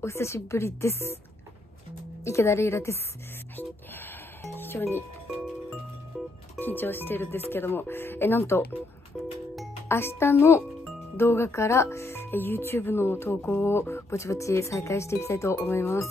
お久しぶりです。池田レイラです。はい、非常に緊張してるんですけども、え、なんと、明日の動画から YouTube の投稿をぼちぼち再開していきたいと思います。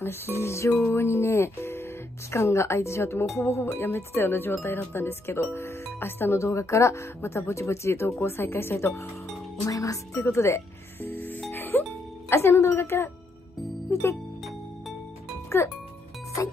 あの、非常にね、期間が空いてしまって、もうほぼほぼやめてたような状態だったんですけど、明日の動画からまたぼちぼち投稿再開したいと思います。ということで、明日の動画から見てください。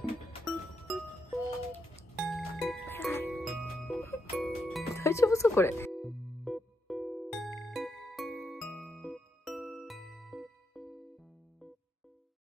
大丈夫そうこれ。